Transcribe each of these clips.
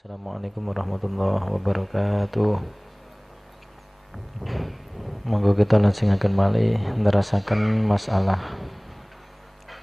Assalamualaikum warahmatullahi wabarakatuh. Monggo kita akan mali nerasakan masalah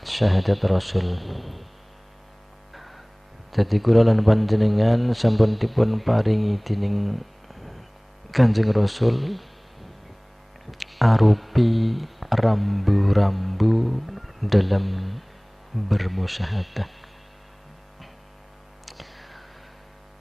syahadat Rasul. Jadi kula lan panjenengan sampun dipun paringi dening Kanjeng Rasul arupi rambu-rambu dalam bermusyahadah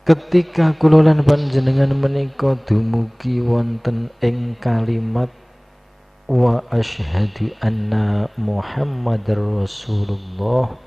ketika kulolan panjenengan menika dumugi wonten ing kalimat wa asyhadu anna Muhammadar Rasulullah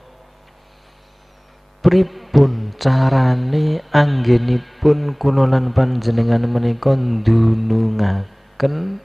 pripun carane anggenipun kulolan panjenengan menika ndunungaken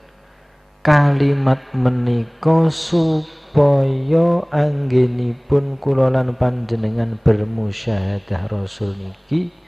kalimat menika supaya anggenipun kulolan panjenengan bermusyahadah Rasul niki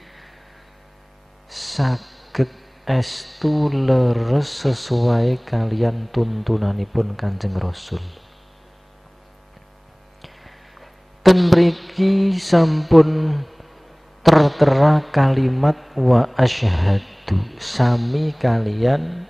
saged estu leres sesuai kalian tuntunanipun Kanjeng Rasul. Ten mriki sampun tertera kalimat wa asyhadu sami kalian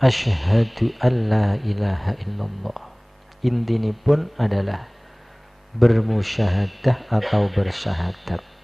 asyhadu alla ilaha illallah. Intinipun adalah bermusyahadah atau bersyahadat.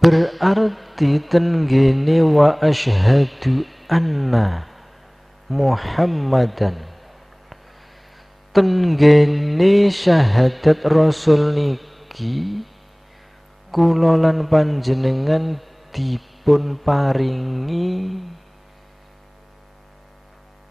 Berarti tenggene wa asyhadu anna Muhammadan. Tenggene syahadat Rasul niki kulolan panjenengan dipun paringi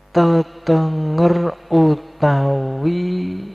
tetenger utawi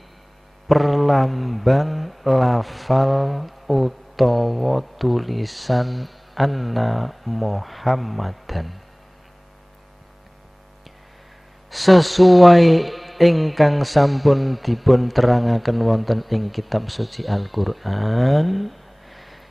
perlambang lafal utawi utawa tulisan anna Muhammadan. Sesuai ingkang sampun dipun terangaken wonten ing kitab suci Al-Qur'an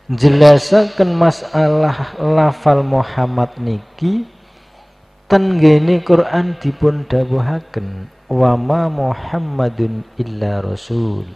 jelasaken masalah lafal Muhammad niki tenggene Quran dipun dawuhaken wa ma Muhammadun illa rasul.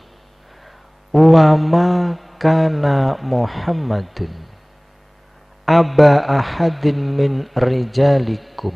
Wa ma kana Muhammadun aba ahadin min rijalikum.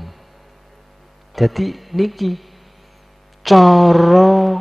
Jadi niki cara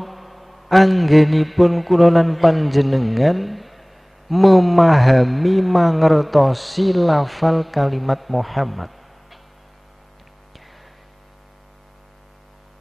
anggenipun kula lan panjenengan memahami mangertosi lafal kalimat Muhammad.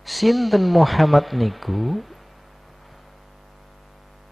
Sinten Muhammad niku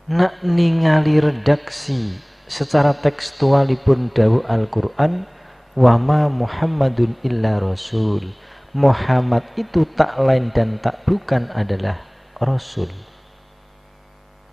nak ningali redaksi secara tekstualipun dawuh Al-Qur'an wama Muhammadun illa rasul. Muhammad itu tak lain dan tak bukan adalah rasul.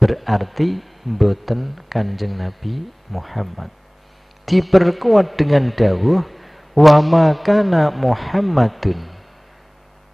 Berarti mboten kanjeng Nabi Muhammad. Diperkuat dengan dawuh wama kana Muhammadun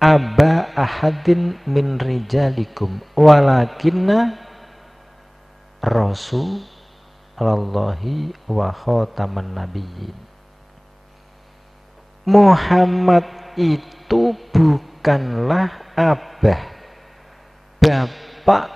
aba ahadin min rijalikum walakinna Rasulullahi wa khataman nabiyyin. Muhammad itu bukanlah abah bapak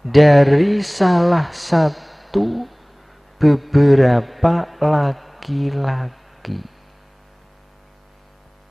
dari salah satu beberapa laki-laki.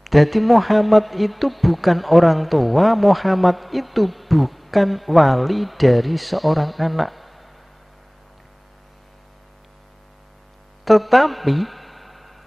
Jadi Muhammad itu bukan orang tua, Muhammad itu bukan bukan wali dari seorang anak. Tetapi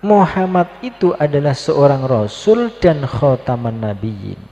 Muhammad itu adalah seorang rasul dan khotaman nabiyyin.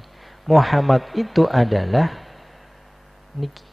Muhammad itu adalah niki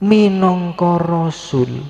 minangka rasul.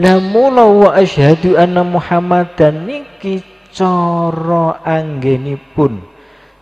La mula wa asyhadu anna Muhammadan niki cara anggenipun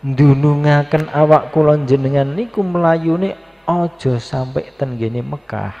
ndunungaken awak kula jenengan niku mlayune aja sampai ten gene Mekah.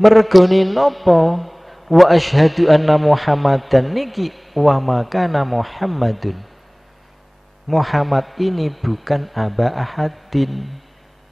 Mergone napa? Wa asyhadu anna Muhammadan niki wa makana Muhammadun. Muhammad ini bukan aba ahadin.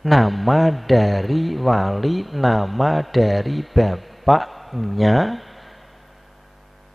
Nama dari wali, nama dari bapaknya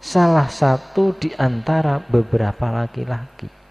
salah satu di antara beberapa laki-laki.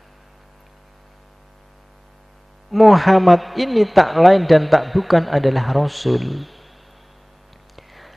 Muhammad ini tak lain dan tak bukan adalah Rasul.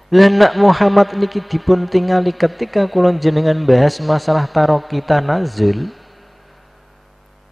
Lah nak Muhammad niki dipun tingali ketika kulon jenengan bahas masalah kita nazul.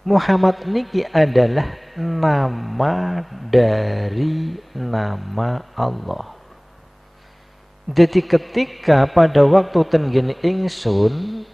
Muhammad niki adalah nama dari nama Allah. Jadi ketika pada waktu tenggini ingsun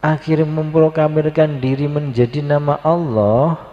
akhirnya memproklamirkan diri menjadi nama Allah,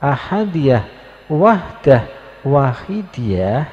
ahadiyah, wahdah, wahidiyah,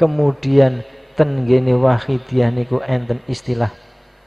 kemudian ten gene wahidiyah niku enten istilah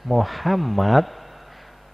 Muhammad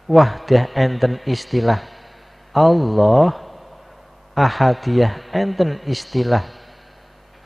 wahdah enten istilah Allah ahadiyah enten istilah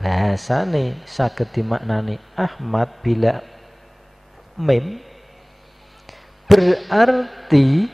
bahasane saged dimaknani Ahmad bila mim. Berarti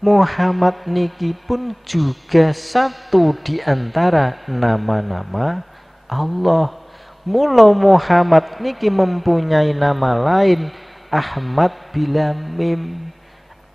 Muhammad niki pun juga satu di antara nama-nama Allah Mula Muhammad niki mempunyai nama lain Ahmad bila mim.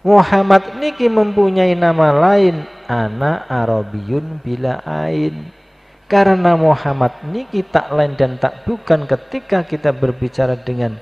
Muhammad niki mempunyai nama lain anak Arabiyun bila ain. Karena Muhammad niki tak lain dan tak bukan ketika kita berbicara dengan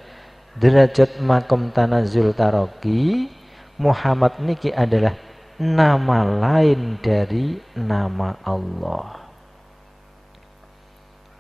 derajat makom tanazul taroki Muhammad niki adalah nama lain dari nama Allah.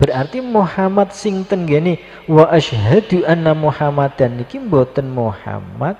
Berarti Muhammad sing tenggene wa asyhadu anna Muhammadan niki mboten Muhammad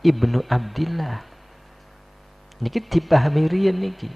ibnu Abdillah. Niki dipahami riyen niki.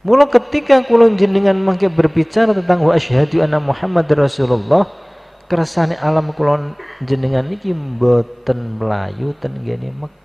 Mula ketika kula jenengan mangke berbicara tentang wa asyhadu anna Muhammad Rasulullah, kersane alam kula jenengan niki mboten melayu tenggene Mekah.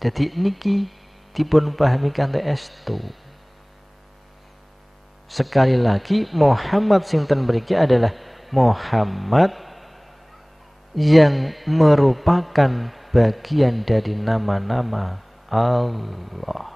Jadi niki dipun pahami kanthi estu. Sekali lagi Muhammad Sinten beriki adalah Muhammad yang merupakan bagian dari nama-nama Allah.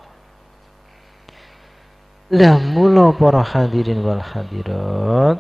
Lah mula para hadirin wal hadirat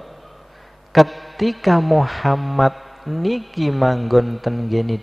ketika Muhammad niki manggon tenggeni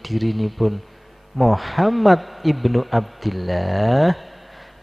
pun Muhammad ibnu Abdullah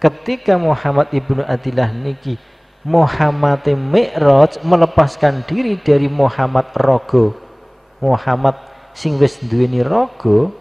ketika Muhammad ibnu Abdullah niki Muhammad Mi'raj melepaskan diri dari Muhammad Rogo. Muhammad sing wis duweni rogo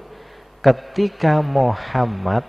ketika Muhammad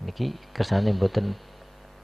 niki kersane mboten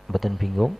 mboten bingung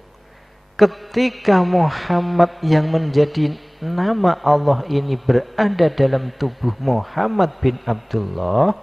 ketika Muhammad yang menjadi nama Allah ini berada dalam tubuh Muhammad bin Abdullah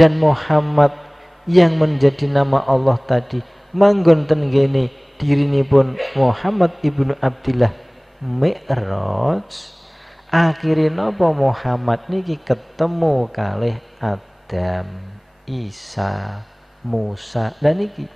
dan Muhammad yang menjadi nama Allah tadi manggon tenggene pun Muhammad ibnu Abdillah Mi'raj akhirnya napa Muhammad niki ketemu kalih Adam Isa Musa. Dan niki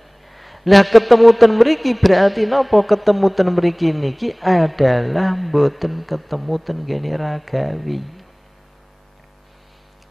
lah ketemu ten mriki berarti napa? Ketemu ten mriki niki adalah mboten ketemu ten gene ragawi.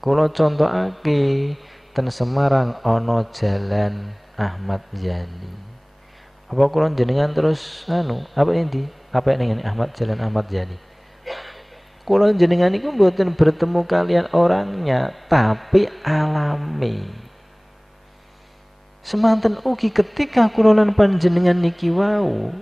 Kula contohake ten Semarang ana jalan Ahmad Yani. Apa kulon jenengan terus anu apa ini apa ini Ahmad Jalan Ahmad Yani? Kulon jenengan itu buatan bertemu kalian orangnya tapi alami semantan ugi ketika kulonan panjenengan niki wau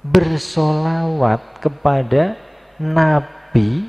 bersolawat kepada Nabi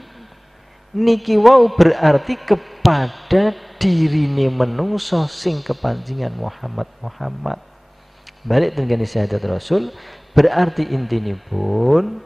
niki wau berarti kepada diri menungso sing kepanjingan Muhammad Muhammad. Balik dengan syahadat Rasul berarti intinya pun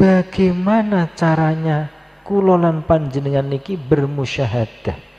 bagaimana caranya kulolan panjenengan niki bermusyahadah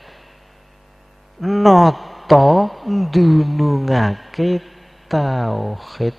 noto dunungake tauhid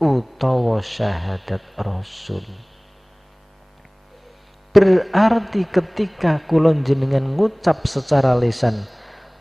utawa syahadat Rasul. Berarti ketika kulon jenengan ngucap secara lisan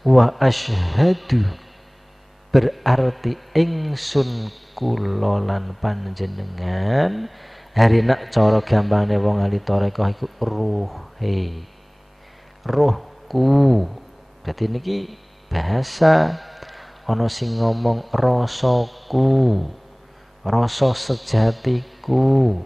wa asyhadu berarti ingsun kulolan panjenengan hari nak cara gampangane wong ahli tarekah ruhe. Rohku berarti niki bahasa ana sing ngomong rasaku rasa sejatiku.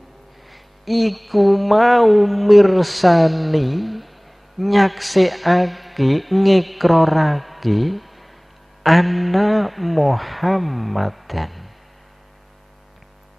Iku mau mirsani nyaksekake ngekrorake anna Muhammadan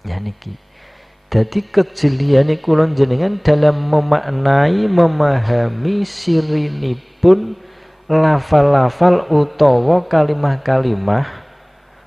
ya niki. Jadi kejeliane kulon jenengan dalam memaknai memahami sirinipun lafal-lafal utawa kalimah-kalimah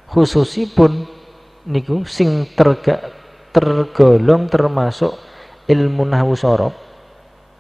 khususipun niku sing terga, tergolong termasuk ilmu nahwu sorob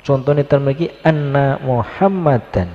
contohnya termiki anna muhammadan.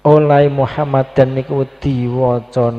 Oleh muhammadan niku diwaca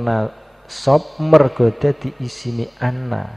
sop mergo dadi isine anna.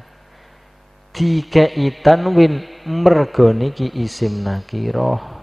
Dikei tanwin mergo niki isim nakiroh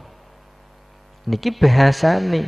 niki bahasane.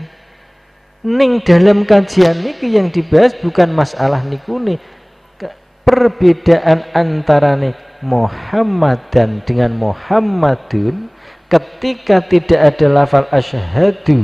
Ning dalam kajian niki yang dibahas bukan masalah niku nih. Perbedaan antara nih Muhammadan dengan Muhammadun ketika tidak ada lafal asyhadu.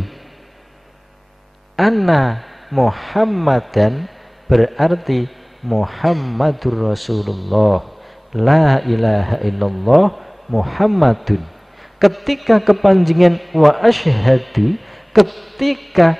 Anna Muhammadan berarti Muhammadur Rasulullah. La ilaha illallah Muhammadun ketika kepanjingan wa asyhadu ketika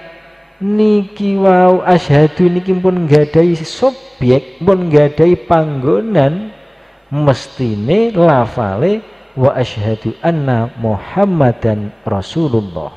niki wau asyhadu niki pun gadai subjek pun gadai panggonan mestine lafale wa asyhadu anna muhammadan rasulullah.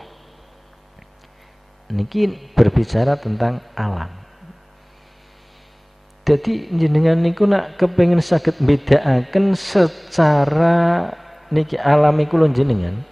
Niki berbicara tentang alam. Jadi jenengan niku nak kepengen sakit bedaaken secara niki alam iku jenengan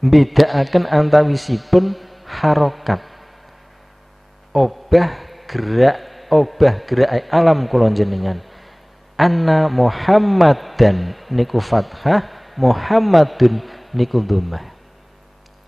bedaaken antawisipun harokat. Obah gerak obah gerak alam kulon jenengan anna Muhammadan niku fathah Muhammadun niku dhammah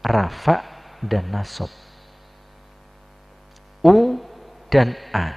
rafa dan nasab. U dan a.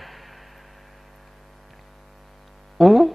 U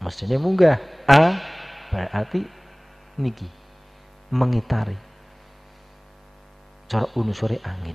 mestinya munggah. A berarti niki mengitari cara unsuri angin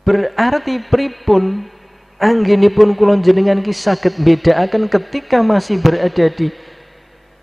Berarti pripun anggenipun kulon jenengan ki beda akan ketika masih berada di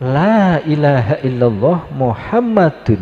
La ilaha illallah Muhammadun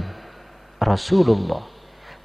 Rasulullah.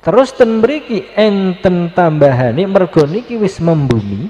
Terus ten mriki enten tambahane mergo niki wis membumi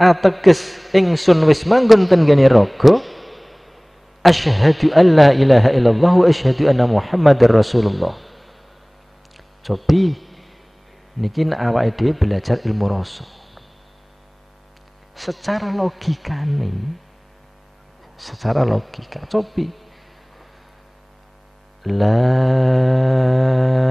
ateges ingsun wis manggon ten gene raga asyhadu an la ilaha illallah wa asyhadu anna muhammadar rasulullah. Cobi niki awake dhewe belajar ilmu rasa secara logika nih secara logika cobi la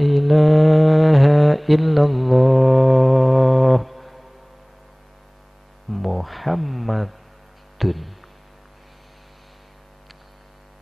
ilaha illallah Muhammadun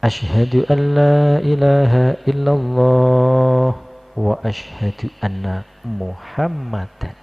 Asyhadu an la ilaha illallah wa asyhadu anna Muhammadan.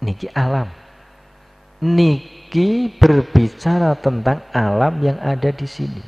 Niki alam. Niki berbicara tentang alam yang ada di sini.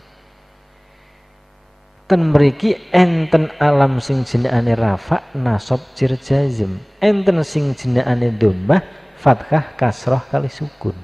Ten mriki enten alam sing jenengane rafa nasab jazm enten sing jenengane dhammah fathah kasroh kali sukun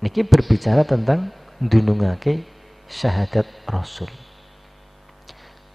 niki berbicara tentang dunungake syahadat rasul.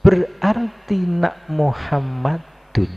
Berarti nak Muhammadun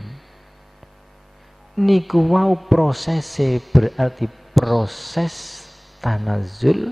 niku wau prosese berarti proses tanazul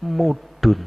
mudun.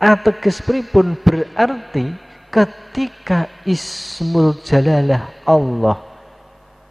Ateges pripun? Berarti ketika ismul jalalah Allah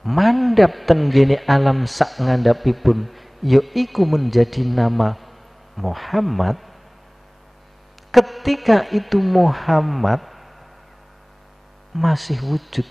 mandap tenggene alam sak ngandapipun yaiku menjadi nama Muhammad ketika itu Muhammad masih wujud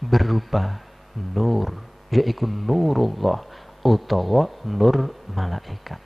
berupa nur yaitu nurullah utawa nur malaikat.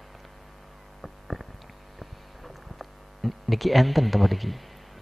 Niki enten teman niki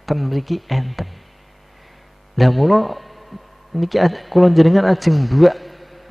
ten mriki enten. Lah mula niki kulon jenengan ajeng dua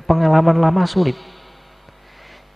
pengalaman lama sulit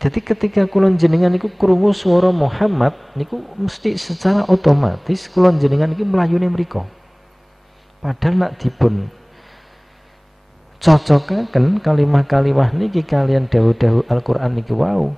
jadi ketika kulon jenengan niku krungu suara Muhammad niku mesti secara otomatis kulon jenengan niki melayuni mereka Padahal nak dipun cocokaken kalimah-kalimah niki kalian dawu-dawu Al-Qur'an niki wow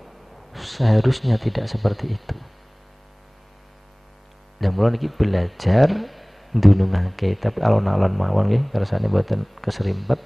seharusnya tidak seperti itu. Dan mulai niki belajar ndunungake tapi alon-alon mawon nggih kersane buatan keserimpet.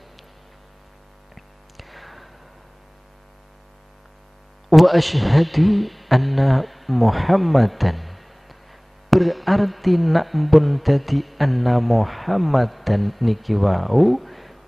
Wa asyhadu anna Muhammadan. Berarti nak dadi anna Muhammadan niki wau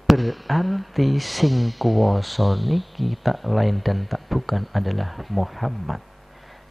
berarti sing kuwasa niki tak lain dan tak bukan adalah Muhammad.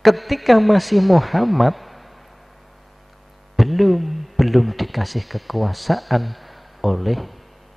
Ketika masih Muhammad belum belum dikasih kekuasaan oleh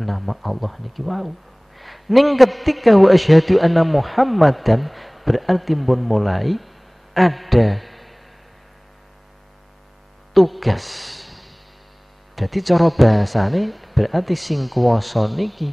nama Allah niki wau. Ning ketika wa asyhadu anna Muhammadan berarti pun mulai ada tugas. Jadi cara bahasane berarti sing kuwasa niki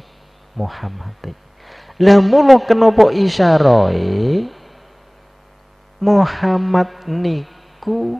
Muhammad. Lah mula kenapa isyarae Muhammad niku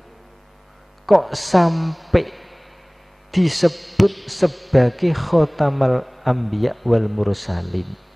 kok sampai disebut sebagai khotamal ambiya wal mursalin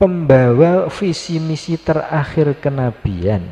pembawa visi misi terakhir kenabian.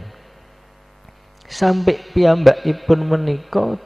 Sampai piyambakipun menika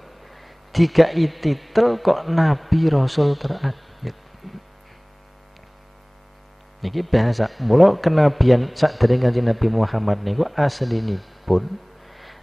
dikai titel kok nabi rasul terakhir. Niki bahasa mula kenabian dari kanjeng Nabi Muhammad niku pun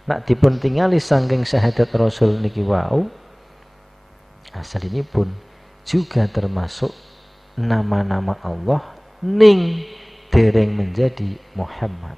nak dipun tingali sangking syahadat rasul niki wau pun juga termasuk nama-nama Allah ning dereng menjadi Muhammad.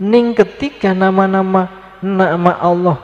Ning ketika nama-nama nama Allah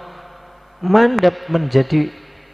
mandap menjadi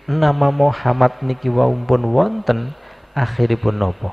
nama Muhammad niki waumpun wonten akhiripun nopo?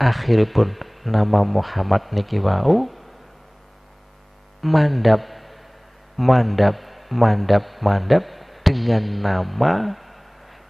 Akhiripun nama Muhammad niki wau mandap mandap mandap mandap dengan nama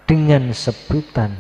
dengan sebutan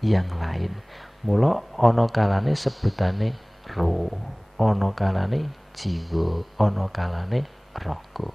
yang lain. Mula ana kalane sebutane roh ono kalane jiwa ono kalane raga.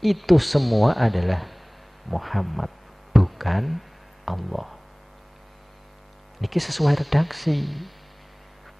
Itu semua adalah Muhammad bukan Allah. Niki sesuai redaksi.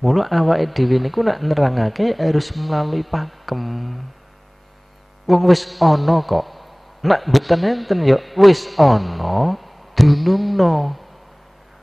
Mula awake dhewe niku nak nerangake harus melalui pakem. Wong wis ana kok. Nak mboten enten ya wis ana dunungno.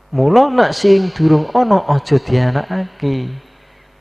Mula nak sing durung ana aja dianakake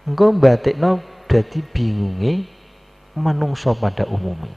engko batikno dadi bingunge manungsa pada umumnya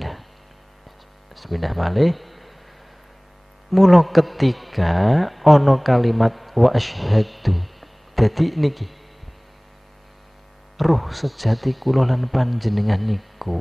lah sepindah malih mula ketika ono kalimat wa asyhadu dadi niki roh sejati kula lan panjenengan niku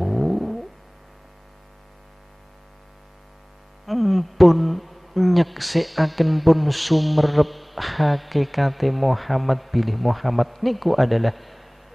pun nyeksikaken pun sumerep hakikate Muhammad pilih Muhammad niku adalah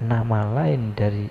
nama lain dari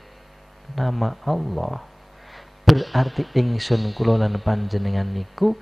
nama Allah. Berarti ingsun kula lan panjenengan niku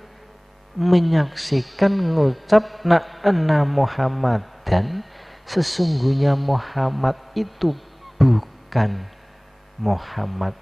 menyaksikan ngucap nak ana Muhammad. Dan sesungguhnya Muhammad itu bukan Muhammad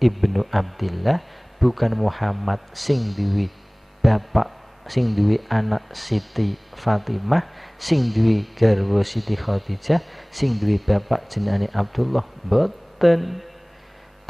ibnu Abdillah bukan Muhammad sing duwe bapak sing duwe anak Siti Fatimah sing duwe garwa Siti Khadijah sing duwe bapak jenenge Abdullah boten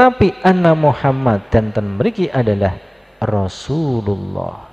tapi anna Muhammad dan ten mriki adalah Rasulullah.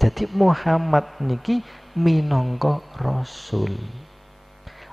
Jadi Muhammad niki minangka rasul.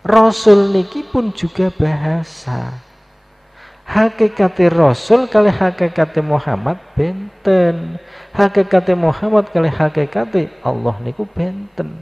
Rasul niki pun juga bahasa hakikate rasul kali hakikate Muhammad benten. Hakikate Muhammad kali hakikate Allah niku benten.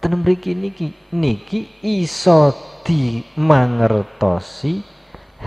Ten mriki niki niki iso dimangertosi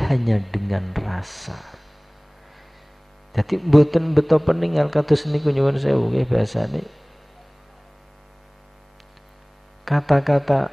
hanya dengan rasa. Jadi mboten beto peninggal kados niku nyuwun sewu nggih bahasane kata-kata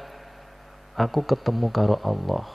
aku ketemu karo Allah.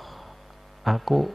Aku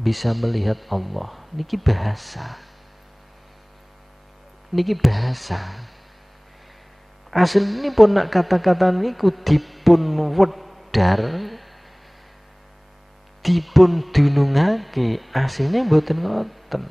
bisa melihat Allah. Niki bahasa. Niki bahasa. Asli ini pun nak kata-kata niku dipun wedar dipun dunungake. Aslinya mboten ngoten.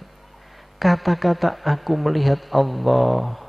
Kata-kata aku melihat Allah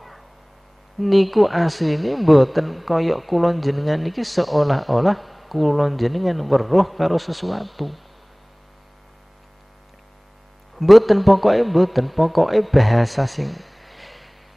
niku asline mboten koyok kulon jenengan niki seolah-olah kulon jenengan weruh karo sesuatu. Mboten pokoknya mboten pokoknya bahasa sing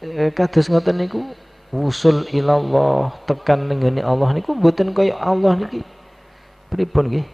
eh, kados ngoten niku usul ilallah tekan nengeni Allah niku mboten kaya Allah niki. Pripun nggih?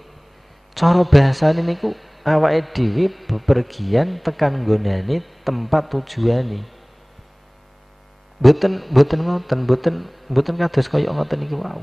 Cara bahasane niku awake dhewe bepergian tekan nggonane tempat tujuane mboten mboten ngoten mboten mboten kados kaya ngoten iki wau.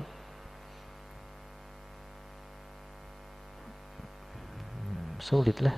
Sulit lah.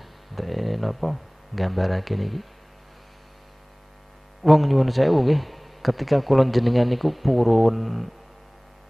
Napa gambarake niki. Wong nyuwun sewu nggih. Ketika kulon jenengan niku purun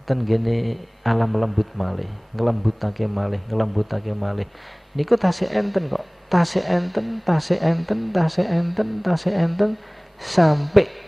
ten gene alam lembut malih ngelembutake malih ngelembutake malih. Niku tasih enten kok. Tasih enten tasih enten tasih enten tasih enten sampai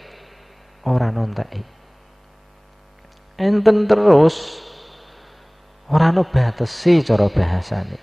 ora nontai enten terus ora no batesi cara bahasane.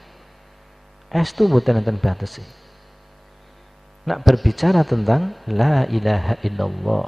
Estu mboten enten batesi. Nak berbicara tentang la ilaha illallah.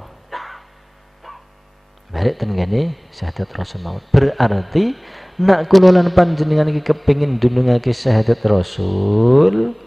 Balik tenggane syahadat rasul maut berarti nak kulolan panjenengan iki kepingin dunungake syahadat rasul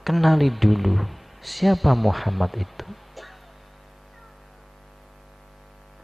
kenali dulu siapa Muhammad itu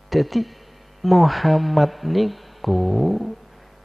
jadi Muhammad niku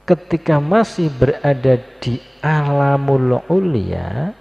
ketika masih berada di alamul ulia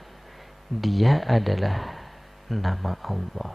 dia adalah nama Allah.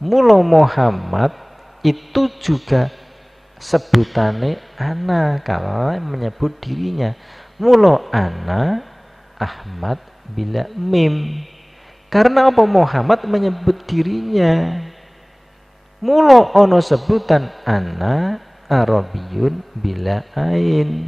Mula Muhammad itu juga sebutane ana kalau menyebut dirinya. Mulo ana Ahmad bila mim. Karena apa Muhammad menyebut dirinya mulo ono sebutan ana Arabiyun bila ain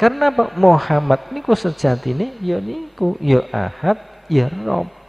karena apa Muhammad niku ini ya niku ya ahad ya rob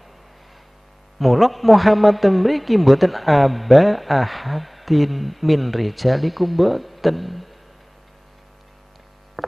Mulak Muhammad mriki mboten aba ahadin min rijalikum mboten.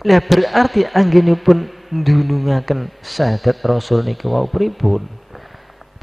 Lah berarti anggenipun ndunungaken syahadat Rasul niki wau pripun?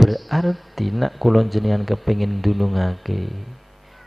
Berarti nak kula jenengan kepengin ndunungake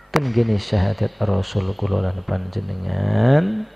ten gene syahadat Rasul kula lan panjenengan.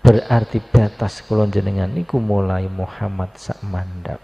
Berarti batas kula jenengan niku mulai Muhammad sak mandap.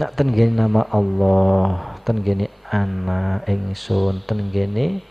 Nak ten nama Allah ten gini ana ingsun ten gini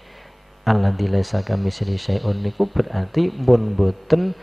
Allah dilesa kami siri syai'un niku berarti pun boten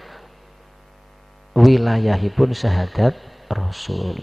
wilayahipun syahadat Rasul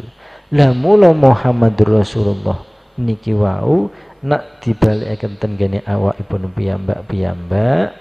lah mula Muhammadur Rasulullah. Niki wau nak dibalikaken ten gene awakipun piyambak-piyambak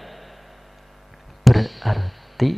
berarti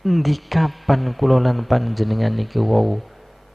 di kapan kula lan panjenengan niki wau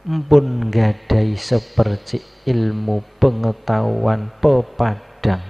pun gadai seperti ilmu pengetahuan pepadang?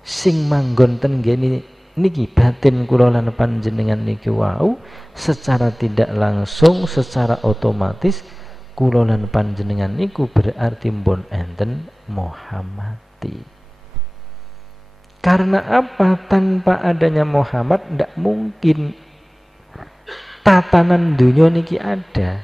Sing manggon ten niki batin kula lan panjenengan niki wau secara tidak langsung secara otomatis kula lan panjenengan niku berarti mbon enten Muhammadi. Karena apa? Tanpa adanya Muhammad tidak mungkin tatanan dunia niki ada.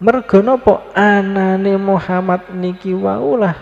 Mergo napa anane Muhammad niki waulah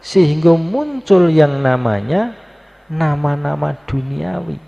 sehingga muncul yang namanya nama-nama duniawi.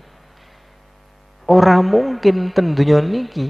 Orang mungkin tentunya niki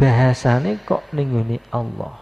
bahasane kok ningguni Allah.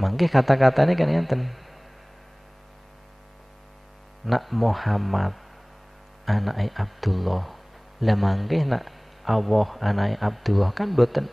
Mangke kata-katanya kan ngeten. Nak Muhammad anak Abdullah. Lah mangke nak Allah anai Abdullah kan boten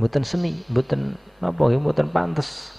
boten seni, boten apa ya boten pantes.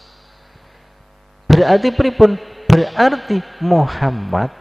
Berarti pripun? Berarti Muhammad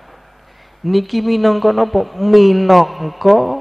niki minangka napa? Minangka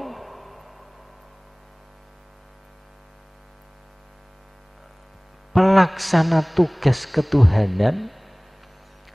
pelaksana tugas ketuhanan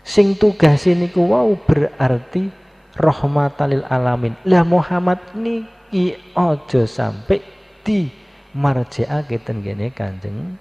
sing tugas ini wow berarti rahmatalil alamin. Lah Muhammad niki iki aja sampai di marjekake ten gene Kanjeng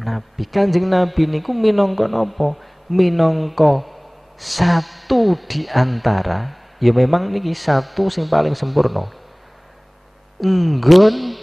Nabi. Kanjeng Nabi niku minangka napa? Minangka satu di antara ya memang niki satu sing paling sempurna. Enggon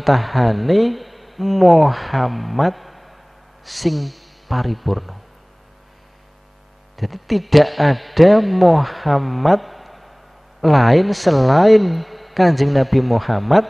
tahane Muhammad sing paripurna. Jadi tidak ada Muhammad lain selain Kanjeng Nabi Muhammad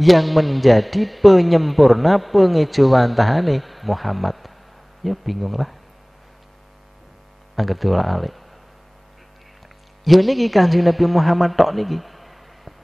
yang menjadi penyempurna pengejauhan tahane Muhammad. Ya bingung lah. Angger dola alik. Ya niki Kanjeng Nabi Muhammad tok niki.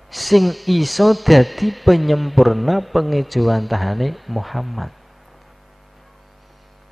Sing iso dadi penyempurna tahane Muhammad.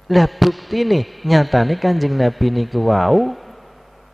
Lah bukti nih nyatane kanjeng Nabi niku wau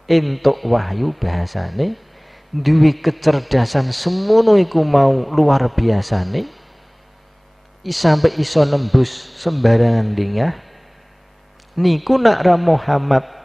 entuk wahyu bahasane duwe kecerdasan semono iku mau luar biasa nih sampai iso nembus sembarangan dingah niku nak ra Muhammad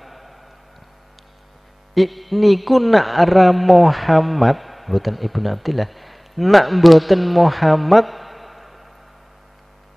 niku nak ra Muhammad buatan Ibnu Abdillah nak buatan Muhammad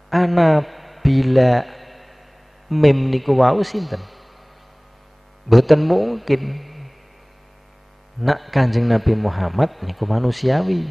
ana bila mem niku wau sinten? Mboten mungkin. Nak Kanjeng Nabi Muhammad niku manusiawi.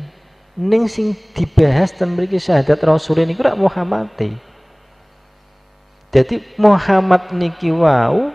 Ning sing dibahas ten mriki syahadat rasul niku rak Muhammad jadi Muhammad niki wau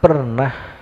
pernah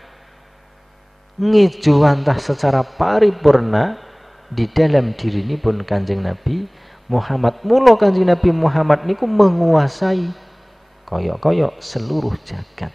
ngejuantah secara paripurna di dalam diri ini pun kanjeng Nabi Muhammad. Mulo kanjeng Nabi Muhammad niku menguasai koyok-koyok seluruh jagat.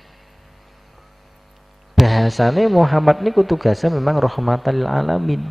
Bahasanya Muhammad ini tugasnya memang rahmatan lil alamin.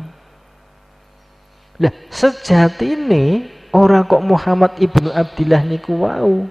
Lah sejati ini orang kok Muhammad ibnu Abdillah niku wau?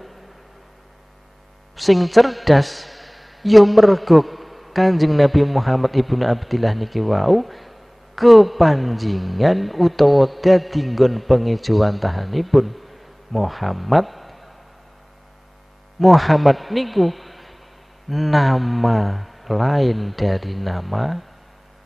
Sing cerdas yo ya mergo Kanjeng Nabi Muhammad ibnu Abdillah niki wau kepanjingan utawa dadi nggon tahanipun Muhammad Muhammad niku nama lain dari nama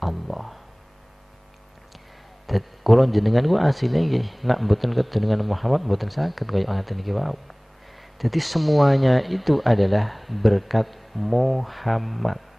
Allah. Dan kalau jenengan ku aslinya nggih nak mboten dengan Muhammad mboten saged kaya ngaten iki wau. Jadi semuanya itu adalah berkat Muhammad.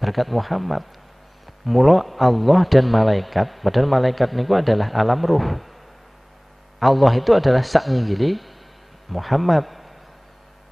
Berkat Muhammad. Mula Allah dan malaikat, padahal malaikat niku adalah alam ruh. Allah itu adalah sak nginggili Muhammad.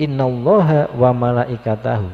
Innallaha wa malaikatahu.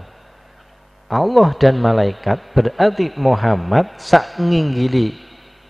Allah dan malaikat berarti Muhammad sak nginggili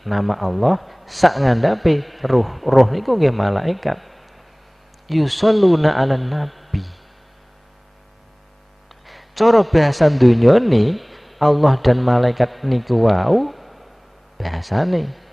nama Allah sak ngandape ruh. Ruh niku nggih malaikat. Yusalluna ala nabi. Cara bahasa nih Allah dan malaikat niku wau bahasane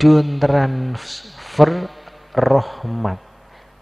dun transfer rahmat.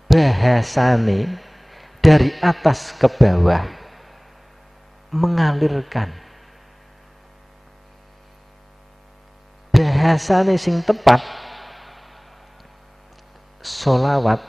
Bahasane dari atas ke bawah mengalirkan. Bahasane sing tepat solawat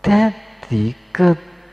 jadi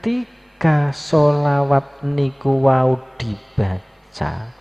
ketika solawat niku wau dibaca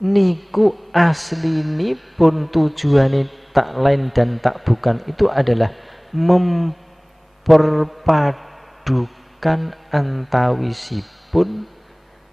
niku asli ini pun tujuannya tak lain dan tak bukan itu adalah memperpadukan antawisipun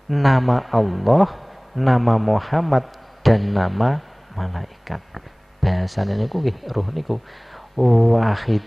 nama Allah, nama Muhammad dan nama malaikat. Bahasanya niku nggih ruh niku wahid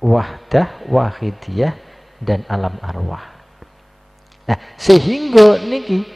wahdah, wahidiyah dan alam arwah. Nah, sehingga niki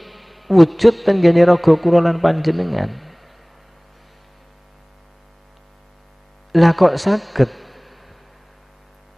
wujud tenggene raga kula lan panjenengan. Lah kok saged?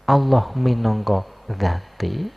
Allah minangka zati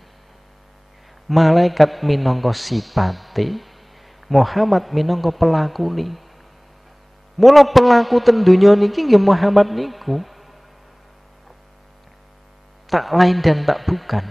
malaikat minangka sipate Muhammad minangka pelakune mula pelaku ten donya niki nggih Muhammad niku tak lain dan tak bukan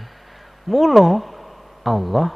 mula Allah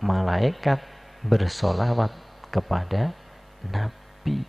malaikat bersolawat kepada Nabi.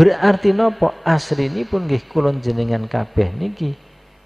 Berarti nopo asri ini pun gih kulon jenengan kabeh niki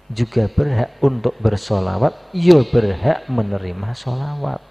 juga berhak untuk bersolawat, yo ya berhak menerima solawat.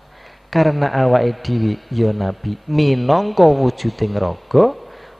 Karena awake dhewe yo ya Nabi minangka wujuding raga,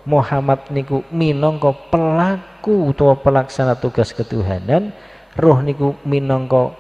Muhammad niku minangka pelaku utawa pelaksana tugas ketuhanan, roh niku minangka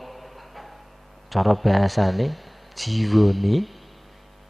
cara bahasane jiwone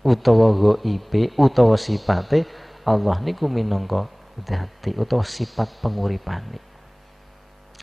utawa goibe utawa sipate Allah niku minangka dati utawa sifat penguripane.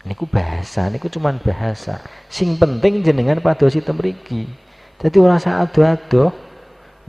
Niku bahasa niku cuman bahasa. Sing penting jenengan padosi temriki jadi ora sak ado-ado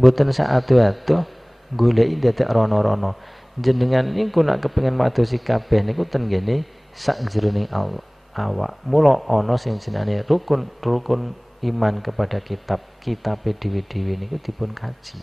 mboten sak ado-ado goleki dadak rono-rono jenengan niku nak kepengin madosi kabeh niku ten gene sak jroning awak. Mula ana sing jenenge rukun rukun iman kepada kitab kitab dhewe-dhewe niku dipun kaji.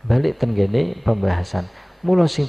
Balik tenggene pembahasan. Mula sing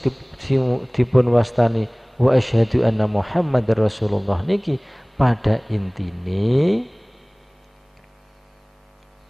dipun wastani wa asyhadu anna muhammadar rasulullah niki pada intine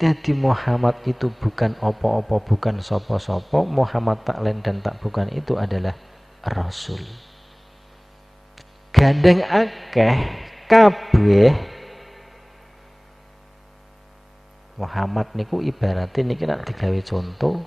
jadi Muhammad itu bukan opo-opo, bukan sopo-sopo. Muhammad tak lain dan tak bukan itu adalah Rasul. Gandeng akeh kabeh Muhammad niku ibaratnya niki nak digawe contoh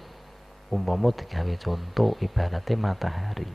umpama digawe contoh ibaratnya matahari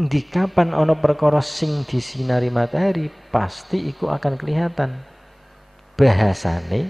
di kapan ono perkara sing disinari matahari pasti iku akan kelihatan bahasane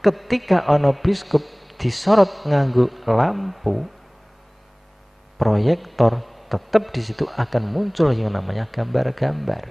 ketika ono biskup disorot nganggu lampu proyektor tetap di situ akan muncul yang namanya gambar-gambar.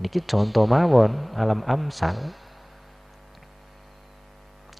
Niki contoh mawon alam amsal.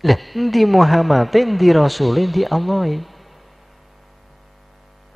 Lah, di Muhammad, di Rasul, di Allah.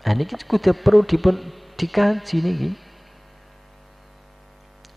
Nah, niki kudu perlu dipun dikaji niki.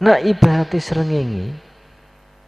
Nah, ibarat serengengi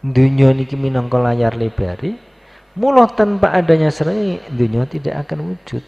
dunia niki minangka layar lebari mulo tanpa adanya serengi dunia tidak akan wujud.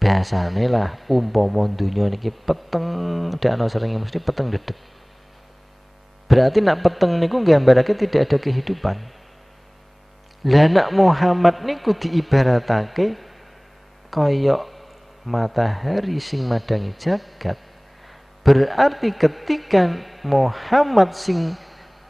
Biasanya lah umpama dunia niki peteng tidak ada serengi mesti peteng dedet. Berarti nak peteng niku gambarake tidak ada kehidupan. Lah nak Muhammad niku diibaratake koyok matahari sing madangi jagat. Berarti ketika Muhammad sing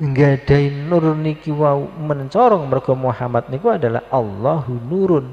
nggadahi nur niki wau mencorong mergo Muhammad niku adalah Allahu nurun.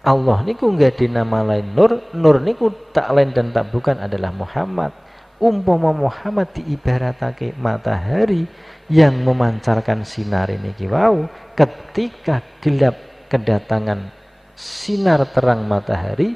Allah niku nggak nama lain nur nur niku tak lain dan tak bukan adalah Muhammad. Umpama Muhammad diibaratake matahari yang memancarkan sinar niki wau ketika gelap kedatangan sinar terang matahari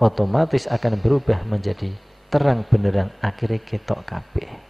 otomatis akan berubah menjadi terang benerang akhirnya ketok kabeh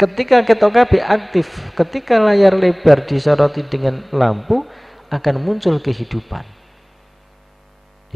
Ketika ketok KB aktif, ketika layar lebar disoroti dengan lampu, akan muncul kehidupan.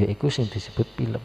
Yaitu yang disebut film.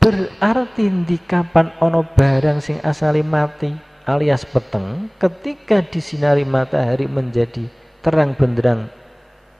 Berarti di kapan ono barang sing asali mati alias peteng, ketika disinari matahari menjadi terang benderang,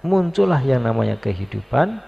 muncullah yang namanya kehidupan.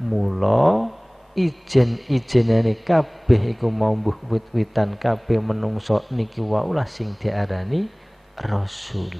Mula ijen-ijenane kabeh iku mau mbuh wit-witan kabeh menungso niki waulah sing diarani rasul.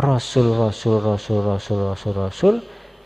Rasul rasul rasul rasul rasul rasul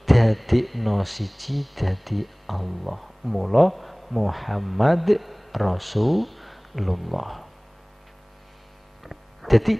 dadi no siji dadi Allah. Mula Muhammad Rasulullah. Jadi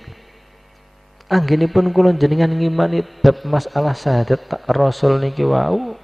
anggenipun kula jenengan ngimani bab masalah syahadat Rasul niki wau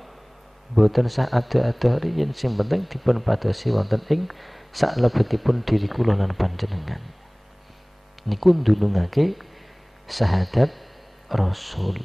boten sah ada-ada riyin sing penting dipun padosi wonten ing saklebetipun diri kula lan panjenengan. Niku ndulungake syahadat rasul.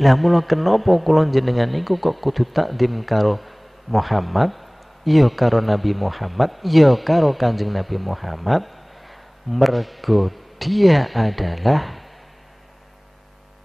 Lah mula kenapa kula jenengan niku kok kudu takdim karo Muhammad? Iya karo Nabi Muhammad iya karo Kanjeng Nabi Muhammad. Mergo dia adalah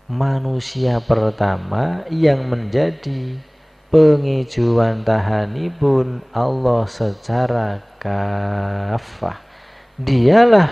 manusia pertama yang menjadi pengijuan tahanibun Allah secara kafah. Dialah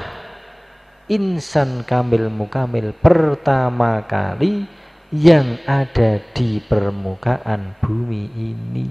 insan kamil mukamil pertama kali yang ada di permukaan bumi ini.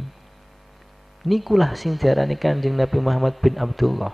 Nikulah sing diarani Kanjeng Nabi Muhammad bin Abdullah.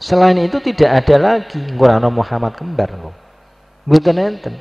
Selain itu tidak ada lagi ngurano Muhammad kembar loh. Mboten enten.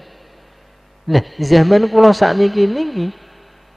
Nah, zaman kula sakniki niki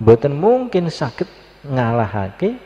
mboten mungkin sakit ngalahake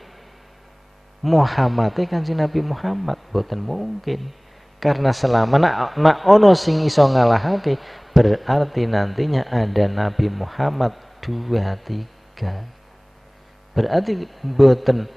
Muhammad Kanjeng Nabi Muhammad mboten mungkin. Karena selama nak, nak ono sing iso ngalahake berarti nantinya ada Nabi Muhammad dua tiga. Berarti mboten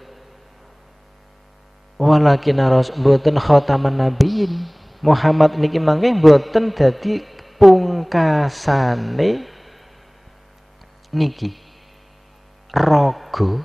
walakin harus mboten khataman nabiin Muhammad niki mangke mboten dadi pungkasane niki rogo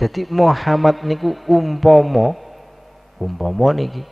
jadi Muhammad niku umpomo umpomo niki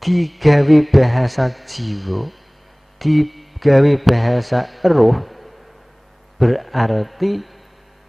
digawe bahasa jiwa digawe bahasa roh berarti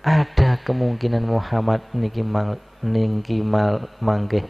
ada kemungkinan Muhammad niki mal, niki mal mangke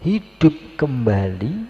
hidup kembali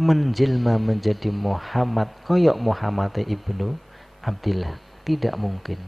menjelma menjadi Muhammad koyok Muhammad ibnu Abdillah tidak mungkin.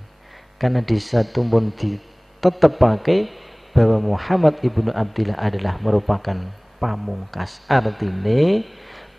Karena di satu pun tetap pakai bahwa Muhammad ibnu Abdillah adalah merupakan pamungkas. Artinya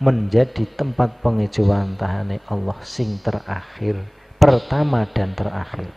menjadi tempat pengejuan tahane Allah sing terakhir pertama dan terakhir.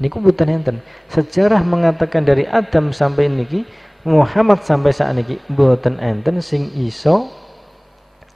Niku bukan enten sejarah mengatakan dari Adam sampai niki Muhammad sampai saat niki buatan enten sing iso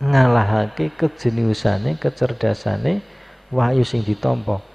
ngalahake kejeniusane kecerdasane wahyu sing ditompo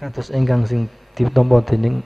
kados enggang sing ditompo dening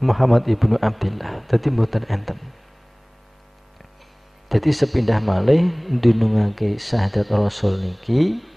Muhammad ibnu Abdullah jadi buatan enten jadi sepindah malih dunungake syahadat Rasul niki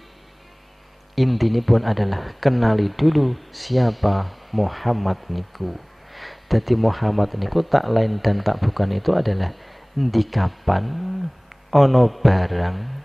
intinya pun adalah kenali dulu siapa Muhammad niku. Jadi Muhammad niku tak lain dan tak bukan itu adalah di kapan ono barang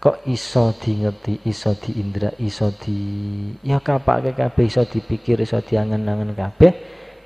kok iso ngerti iso indra iso di ya kapak kabeh iso dipikir iso diangen-angen kabeh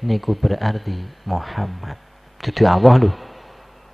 niku berarti Muhammad. Dudu Allah lho.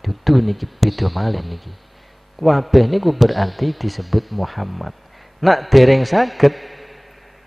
Dudu niki beda malih niki. Kabeh niku berarti disebut Muhammad. Nak dereng saged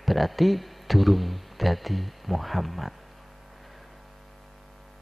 berarti durung dadi Muhammad.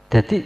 Jadi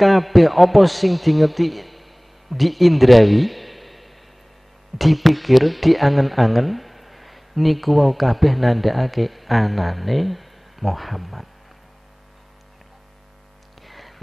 kabeh apa sing dingeti diindrawi dipikir diangen-angen niku wau kabeh nandhakake anane Muhammad.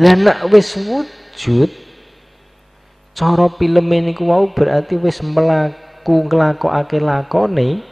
Lah nak wis wujud cara film niku wau berarti wis melaku nglakokake lakone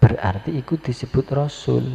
berarti ikut disebut rasul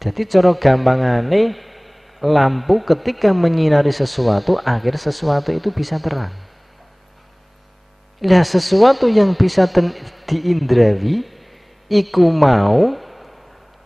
jadi cara gampangane lampu ketika menyinari sesuatu akhir sesuatu itu bisa terang Nah sesuatu yang bisa diindrawi iku mau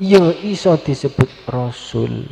ya iso disebut rasul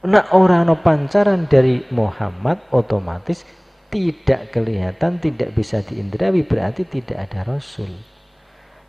Nah orang no pancaran dari Muhammad otomatis tidak kelihatan, tidak bisa diindrawi berarti tidak ada Rasul.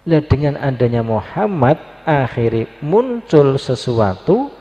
Nah dengan adanya Muhammad akhirnya muncul sesuatu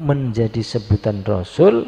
menjadi sebutan Rasul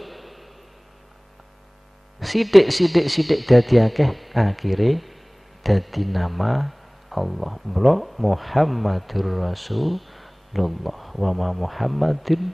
sidik sidik sidik dadi akeh akhirnya dadi nama Allah. Mula Muhammadur Rasulullah wa ma Muhammadin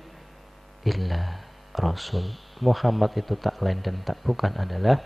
illa Rasul. Muhammad itu tak lain dan tak bukan adalah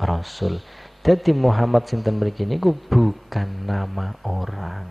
Rasul. Jadi Muhammad sinten mriki niku bukan nama orang.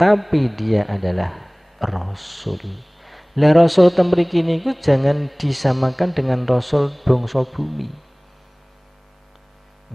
Tapi dia adalah Rasul. Lah Rasul ten mriki niku jangan disamakan dengan Rasul bangsa bumi.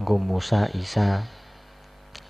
Nggo Musa, Isa.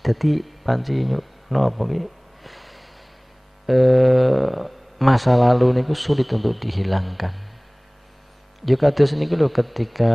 Jadi panci napa nggih? Eh masa lalu niku sulit untuk dihilangkan juga kados niku lho ketika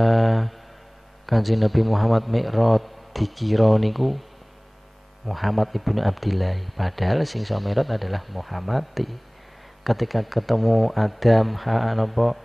Kanjeng Nabi Muhammad Mi'raj dikira niku Muhammad ibnu Abdillah padahal sing Mi'raj adalah Muhammad ketika ketemu Adam ha napa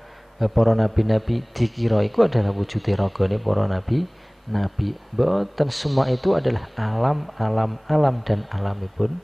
eh, para nabi-nabi dikira itu adalah wujud ragane para nabi nabi boten semua itu adalah alam alam alam dan alamipun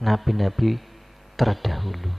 nabi-nabi terdahulu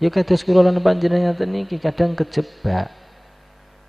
ya kados kula lan panjenengan niki kadang kejebak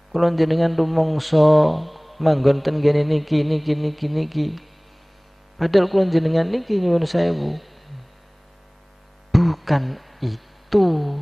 Kulon jenengan rumongso manggon ten niki niki niki niki. Padahal kulon jenengan niki nyuwun sewu. Bukan itu.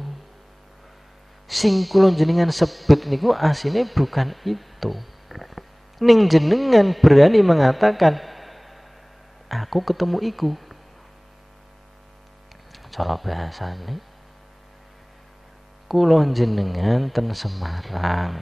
Sing jenengan sebut niku asine bukan itu. Ning jenengan berani mengatakan aku ketemu iku. Cara bahasane kulon jenengan ten Semarang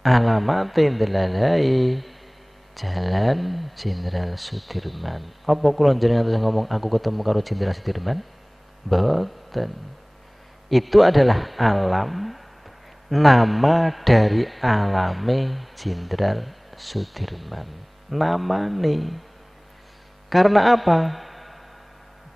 alamatin delalai jalan Jenderal Sudirman. Apa kula jenengan terus ngomong aku ketemu karo Jenderal Sudirman? Boten itu adalah alam nama dari alame Jenderal Sudirman. Nama nih karena apa?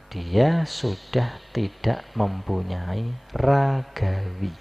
Dia sudah tidak mempunyai ragawi.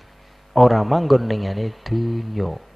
Orang manggon dengan dunyo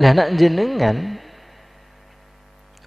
lah nak jenengan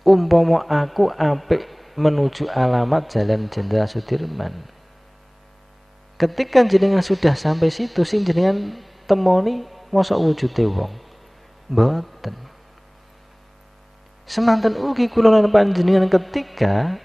Umpama aku apik menuju alamat Jalan Jenderal Sudirman. Ketika jenengan sudah sampai situ, sing jenengan temoni mosok wujude wong. Mboten. Semanten ugi kula lan panjenengan ketika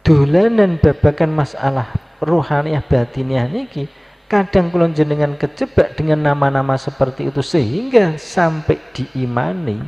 dolanan babakan masalah rohaniah batiniah niki kadang kula jenengan kejebak dengan nama-nama seperti itu sehingga sampai diimani.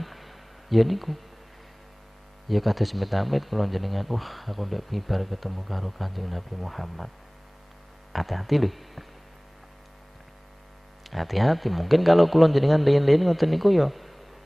Ya niku. Ya kados amit kula jenengan wah aku ndak pibar ketemu karo Kanjeng Nabi Muhammad. Hati-hati lho. Hati-hati. Mungkin kalau kula jenengan lain-lain ngoten niku ya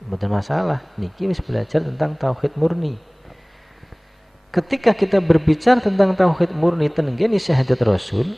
mboten masalah. Niki wis belajar tentang tauhid murni. Ketika kita berbicara tentang tauhid murni tenggeni syahadat Rasul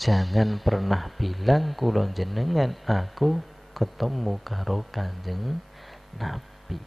jangan pernah bilang kulon jenengan aku ketemu karo kanjeng Nabi.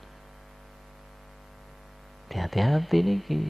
Hati-hati niki.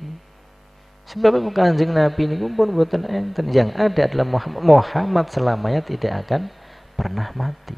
Sebab kanjeng Nabi ini pun buatan enten? Yang ada adalah Muhammad, selamanya tidak akan pernah mati.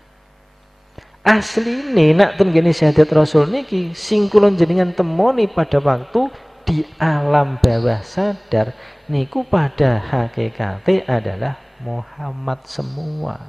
Asli ini nak tenggeni syahadat Rasul niki singkulon jenengan temoni pada waktu di alam bawah sadar niku pada hakikate adalah Muhammad semua.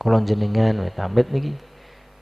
Kulon jenengan wet amit niki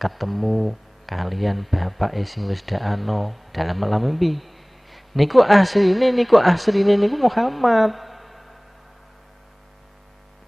ketemu kalian bapak sing wis ano dalam malam mimpi. Niku asli ini niku asli ini niku Muhammad.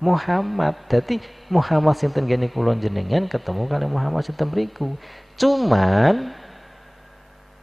Muhammad. Jadi Muhammad sinten gini kulon jenengan ketemu kalian Muhammad sinten beriku cuman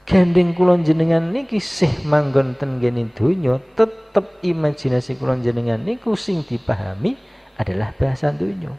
gandeng kulon jenengan niki sih manggon ten geni dunyo tetep imajinasi kulon jenengan niku sing dipahami adalah bahasa dunyo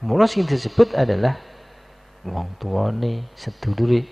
mula sing disebut adalah wong tuane sedulure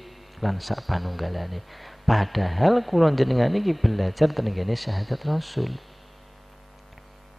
lan sak panunggalane. Padahal kulon jenengan niki belajar ten geni syahadat rasul.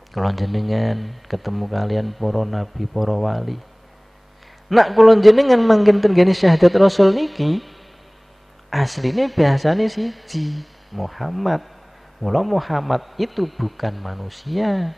Kulon jenengan ketemu kalian poro nabi poro wali. Nak kulon jenengan manggen ten syahadat rasul niki aslinya biasanya siji Muhammad. Mula Muhammad itu bukan manusia.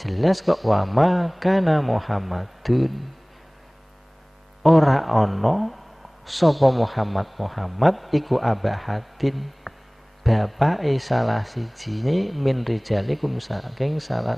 Jelas kok wa makana Muhammadun. Ora ono sapa Muhammad Muhammad iku abahatin bapak e salah sijine min rijalikum saking salah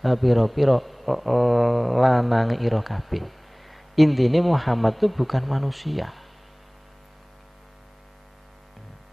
eh, piro-piro eh, lanang ira kabeh. Intine Muhammad itu bukan manusia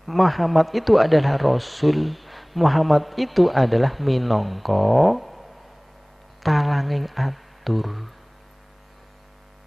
Muhammad itu adalah Rasul Muhammad itu adalah minongko talanging atur.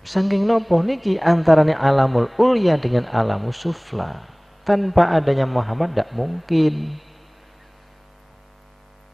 Saking nopo niki antaranya alamul ulya dengan alamus sufla. Tanpa adanya Muhammad tidak mungkin.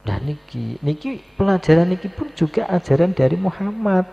Dan niki niki pelajaran niki pun juga ajaran dari Muhammad.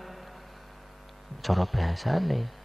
Cara bahasa nih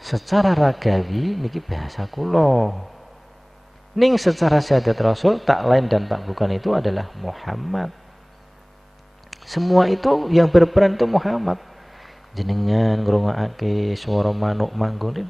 secara ragawi niki bahasa kulo ning secara syahadat rasul tak lain dan tak bukan itu adalah Muhammad. Semua itu yang berperan itu Muhammad. Jenengan ngrungokake suara manuk manggon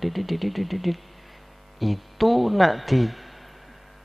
itu nak di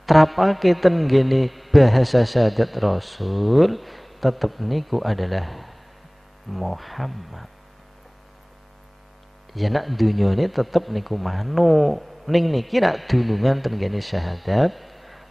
terapake ten gini bahasa syahadat rasul tetap niku adalah Muhammad ya nak dunia ini tetap niku manu ning niki nak dunungan tenggane syahadat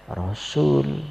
rasul.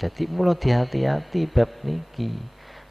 Jadi mulai hati-hati bab niki.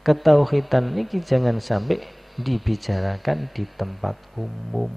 Ketauhidan niki jangan sampai dibicarakan di tempat umum.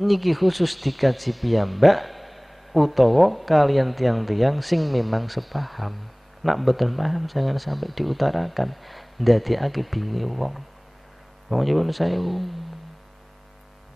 Niki khusus dikaji piyambak utawa kalian tiang-tiang sing memang sepaham. Nak betul paham jangan sampai diutarakan. Aki bingi wong Nyuwun sewu.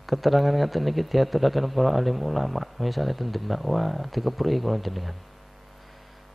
Keterangan ngaten niki diaturaken para alim ulama, misalnya ten Demak, wah dikepuri kula jenengan.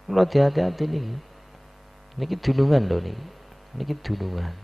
Mula hati-hati niki. Niki dulungan lho niki. Niki dulungan.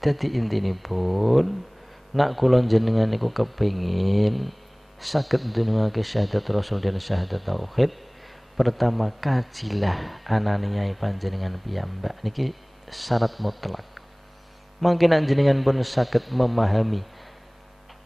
Dadi pun nak kula jenengan niku kepingin saged ndunungake syahadat Rasul dan syahadat tauhid pertama kajilah ananiai panjenengan piyambak niki syarat mutlak mungkin jenengan pun sakit memahami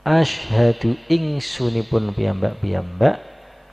asyhadu ingsunipun piyambak-piyambak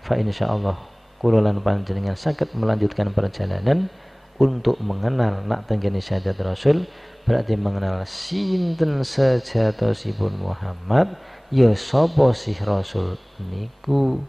fa insyaallah kula lan panjenengan sakit melanjutkan perjalanan untuk mengenal nak tenggene syahadat Rasul berarti mengenal sinten sejatosipun Muhammad ya sapa sih Rasul niku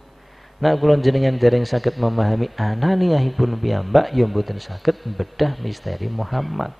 Nak kulon jenengan dereng sakit memahami ananiyahipun piyambak ya mboten sakit bedah misteri Muhammad.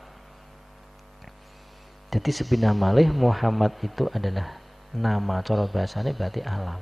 Jadi sepindah malih Muhammad itu adalah nama cara bahasanya berarti alam.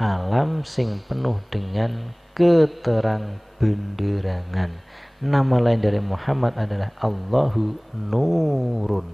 Alam sing penuh dengan keterang benderangan. Nama lain dari Muhammad adalah Allahu Nurun.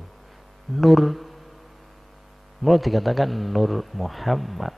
Nur. Mau dikatakan Nur Muhammad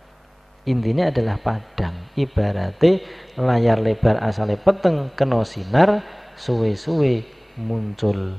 intinya adalah padang ibaratnya layar lebar asalnya peteng kena sinar suwe-suwe muncul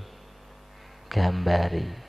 gambari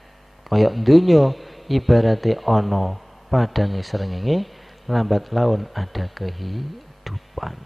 koyok dunyo ibaratnya ono padangi serengenge lambat laun ada kehidupan.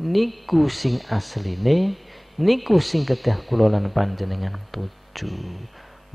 Niku sing asline niku sing kedah kulolan panjenengan tuju.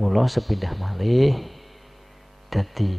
Mula sepindah malih dadi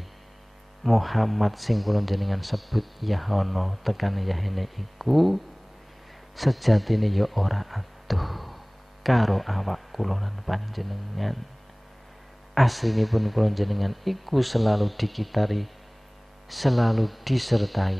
Muhammad sing kula jenengan sebut Yahono tekan Yahene iku sejatine ya ora aduh karo awak kula lan panjenengan aslinipun kula jenengan iku selalu dikitari selalu disertai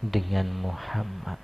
dengan Muhammad.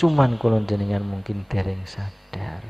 Cuman kula jenengan mungkin dereng sadar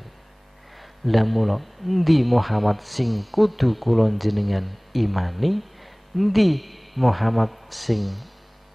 lah mula endi Muhammad sing kudu kula jenengan imani? Ndi Muhammad sing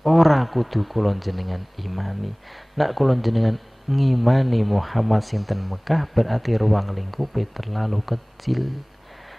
ora kudu kulon jenengan imani? Nak kulon jenengan ngimani Muhammad sing ten Mekah berarti ruang lingkup terlalu kecil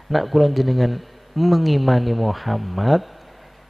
nak kulon jenengan mengimani Muhammad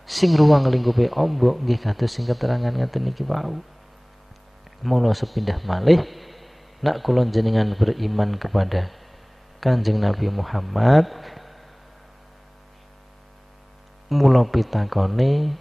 sing ruang lingkup ombok nggih kados sing keterangan ngaten niki wau mula sepindah malih nak kulon jenengan beriman kepada Kanjeng Nabi Muhammad mula pitakone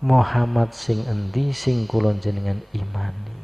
Muhammad sing endi sing kula jenengan imani?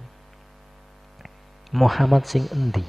Muhammad sing endi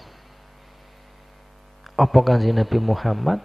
apa kanjeng Nabi Muhammad?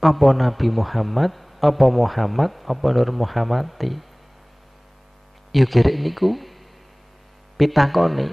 Apa Nabi Muhammad? Apa Muhammad? Apa Nur Muhammadi? Yuk gerek niku. Pitakone.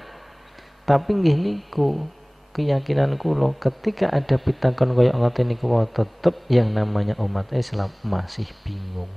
Tapi nggih niku keyakinan kulo ketika ada pitakon koyok ngoten niku tetep yang namanya umat Islam masih bingung.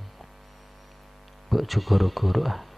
Mbok goro-goro ah.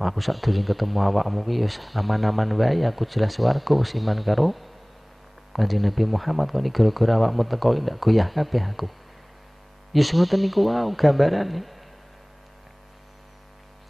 Aku sak durung ketemu awakmu ki wis aman-aman wae aku jelas warga wis iman karo Kanjeng Nabi Muhammad kok gara-gara awakmu teko ndak goyah kabeh aku. Ya ngoten niku wow gambarane.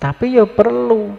Tapi ya perlu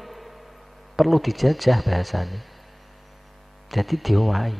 perlu dijajah bahasanya jadi diwai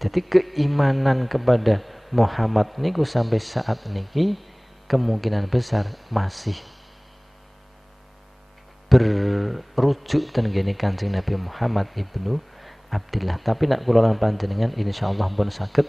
jadi keimanan kepada Muhammad niku sampai saat niki kemungkinan besar masih berujuk dan gini kancing Nabi Muhammad ibnu Abdullah tapi nak kulolan panjenengan insya Allah pun sakit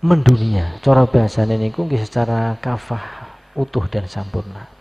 mendunia. Cara bahasanya niku secara kafah utuh dan sempurna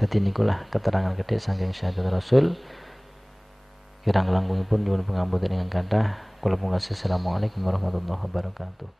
jadi nikulah keterangan gede saking syahadat Rasul. Kirang langkungipun nyuwun pangapunten dengan kathah kula pungkasi assalamualaikum warahmatullahi wabarakatuh